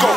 Go.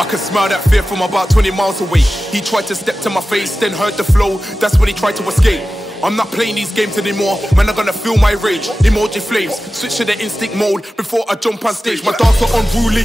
I can smell that fear from about 20 miles away. He tried to step to my face, then heard the flow. That's when he tried to escape. I'm not playing these games anymore, man. I'm gonna feel my rage. Emoji flames, switch to the instinct mode before I jump on stage. My dogs are unruly.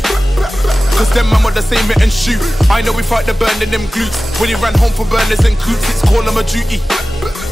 Cause them man want the same it and shoot. I know we fight the burning them glutes. When he ran home for burners and coops, it's call him a duty.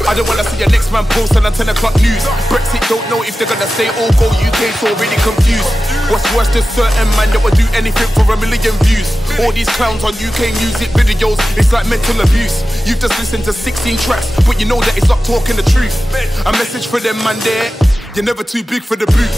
I don't wanna see your next man post on the 10 o'clock news. Brexit don't know if they're gonna stay or go. UK's already confused. What's worse, there's certain man that would do anything for a million views. All these clowns on UK music videos, it's like mental abuse. You've just listened to 16 tracks, but you know that it's not talking the truth. A message for them man there. You're never too big for the boot.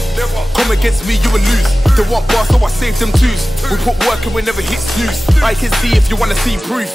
Come against me, you will lose. They want bars, so I save them twos. We put work and we never hit snooze. I can see if you wanna see proof.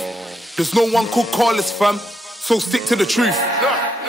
There's no one called Carlos, fam, so stick to the truth.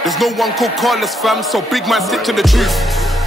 There's no one called Carlos, fam, so big man stick to the truth.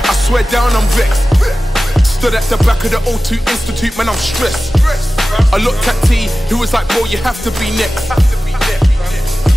I swear down, I'm vexed. Stood at the back of the O2 Institute, man, I'm stressed. I looked at T, he was like, bro, you have to be next.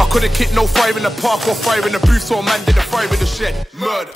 Could've kicked no fire in the park or fire in the booth, so a man did a fire in the shed. Murder.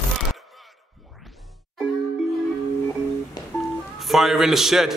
Fire in the shed.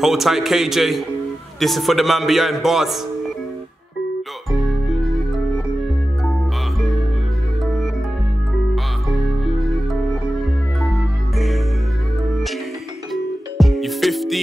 Hold tight, KJ. This is for the man behind bars.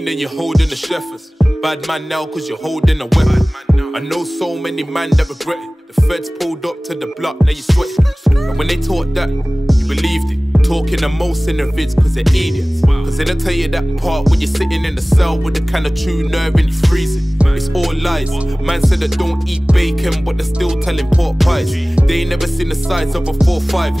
15 and you're holding the Sheffers. Bad man now cause you're holding a weapon. I know so many man that regret it. The feds pulled up to the block, now you sweating. And when they taught that, you believed it. Talking the most in the vids cause they're idiots. Cause they don't tell you that part when you're sitting in the cell with the kind of true nerve and you freezing. It's all lies. Man said that don't eat bacon, but they're still telling pork pies. They ain't never seen the size of a 4-5.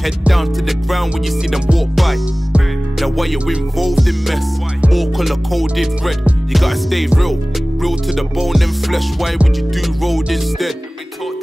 Head down to the ground when you see them walk by. Now why you involved in mess? All color coded red. You gotta stay real, real to the bone and flesh. Why would you do road instead?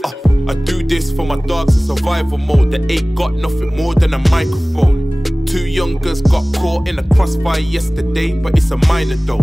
Uh, I do this for my dogs in survival mode. They ain't got nothing more than a microphone. Two youngers got caught in a crossfire yesterday, but it's a minor though.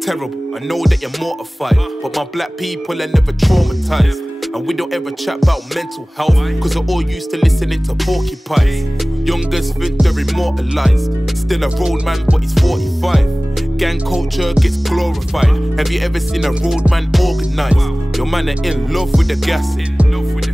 Terrible, I know that you're mortified, but my black people are never traumatized. And we don't ever chat about mental health, cause we're all used to listening to porcupines. Youngers think they're immortalized, still a roadman, but he's 45. Gang culture gets glorified. Have you ever seen a roadman organized? Your man are in love with the gas.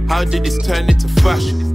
How did this turn into fashion?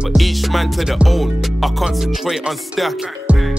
But each man to their own. I concentrate on stacking.